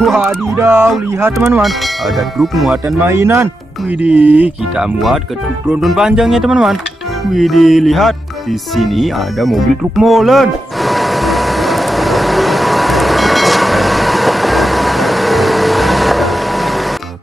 Wadidaw, lihat teman-teman, ada truk muatan mainan. Widih, kita muat ke truk tronton panjangnya teman-teman. Widih, lihat, di sini ada mobil truk molen.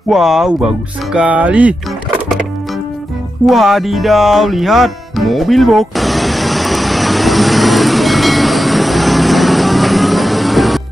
Wow, bagus sekali. Wadidaw, lihat, mobil box.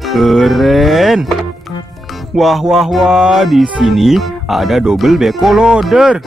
Keren. Wah wah wah, di sini ada double backhoe loader.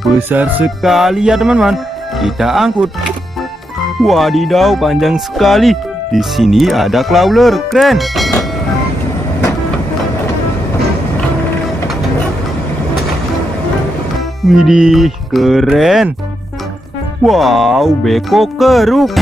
Besar sekali ya teman-teman. Kita angkut. Wadidaw, panjang sekali. Di sini ada crawler, keren. Widih, keren. Wow, beko keruk.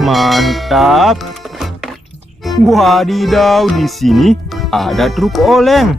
Mantap. Wadidaw, di sini ada truk oleng.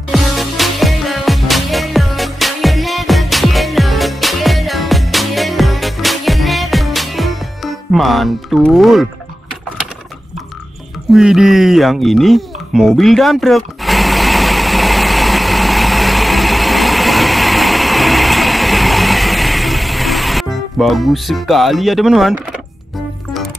Mantul. Widih, yang ini mobil dan truk. Bagus sekali ya teman-teman.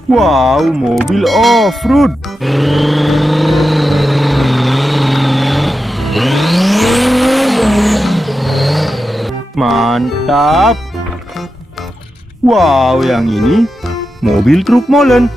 Wow, mobil off-road. Mantap. Wow, yang ini mobil truk molen.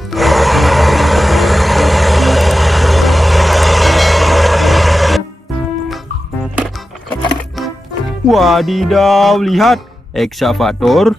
Wadidaw, lihat eksavator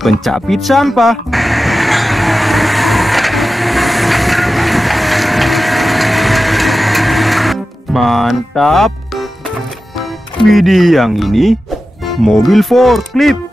pencapit sampah. Mantap. Widih, yang ini mobil forklift.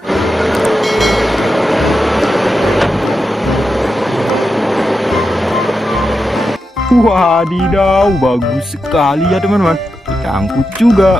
Wadidaw, bagus sekali ya teman-teman. Kita angkut juga.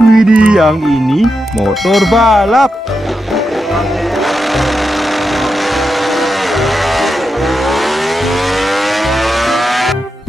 Widih, yang ini motor balap.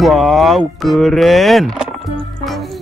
Wow, keren.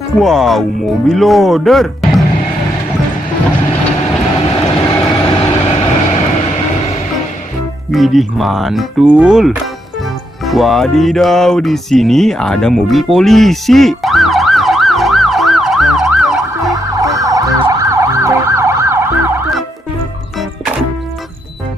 Wow, mobil loader. Widih, mantul. Wadidaw, di sini ada mobil polisi.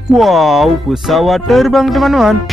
Wow, pesawat terbang teman-teman.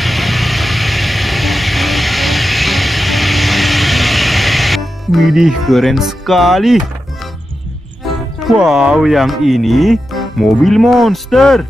Widih, keren sekali. Wow, yang ini mobil monster.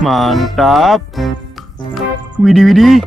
Mantap. Widih, widih.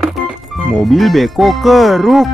Mobil beko keruk.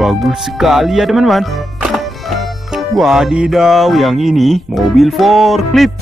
Bagus sekali ya teman-teman. Wadidaw, yang ini mobil forklift.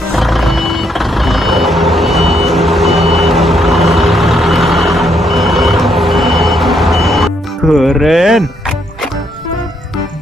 Keren.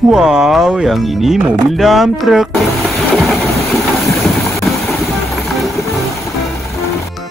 Wow, yang ini mobil dump truck.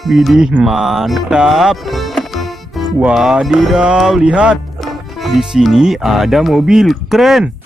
Widih, mantap. Wadidaw, lihat. Di sini ada mobil keren.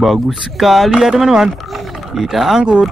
Bagus sekali ya teman-teman. Kita angkut.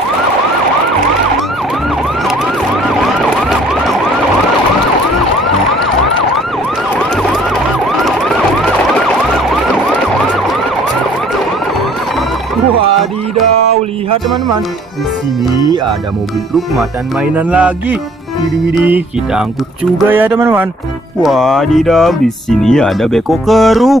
Wadidaw, lihat teman-teman. Di sini ada mobil truk muatan mainan lagi. Widih, kita angkut juga ya teman-teman. Wadidaw, di sini ada beko keruk.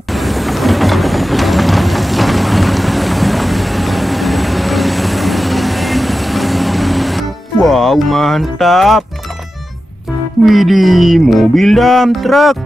Wow, mantap. Widih, mobil dump truck.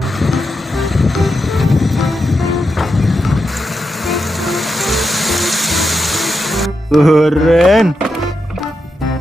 Keren.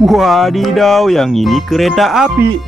Wadidaw, yang ini kereta api.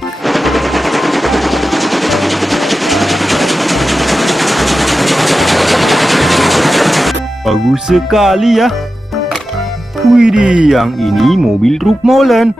Bagus sekali ya. Widih, yang ini mobil truk molen.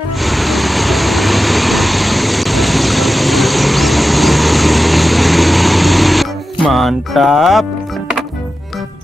Mantap.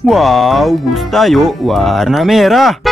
Wow, Gustayo warna merah.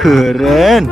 Keren.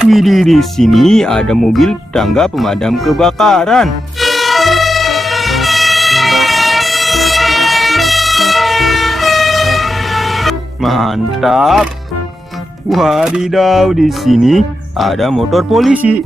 Widih, di sini ada mobil tangga pemadam kebakaran. Mantap. Wadidaw, di sini ada motor polisi.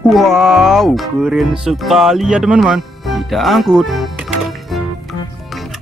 Wow, keren sekali ya teman-teman. Kita angkut.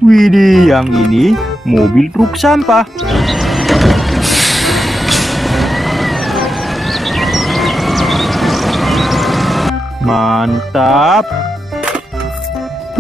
Widih, yang ini mobil truk sampah. Mantap.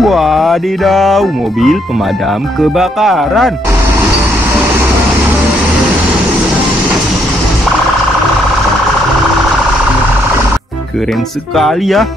Wadidaw, mobil pemadam kebakaran. Keren sekali ya.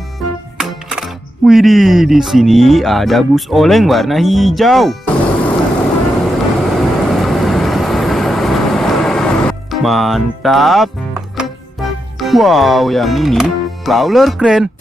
Widih, di sini ada bus oleng warna hijau. Mantap. Wow, yang ini crawler keren.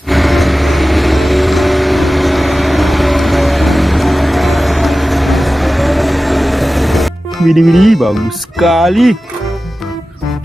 Widih, widih, bagus sekali.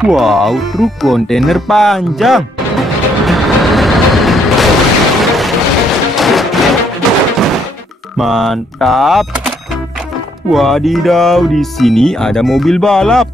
Wow, truk kontainer panjang. Mantap. Wadidaw, di sini ada mobil balap.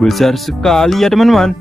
Besar sekali ya teman-teman.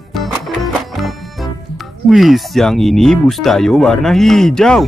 Wis, yang ini bus Tayo warna hijau.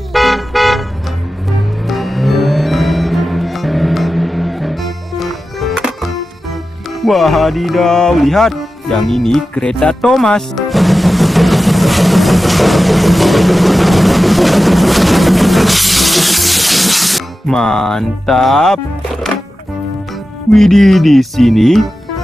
Wadidaw, lihat. Yang ini kereta Thomas. Mantap. Widih, di sini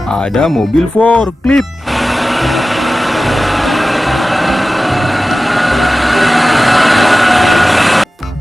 ada mobil forklift.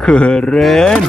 Keren.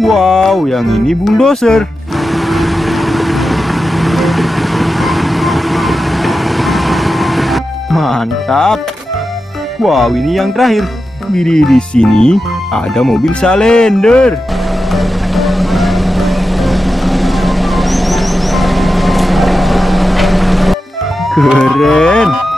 Wow, yang ini bulldozer. Mantap. Wow, ini yang terakhir. Widih, di sini ada mobil salender. Keren.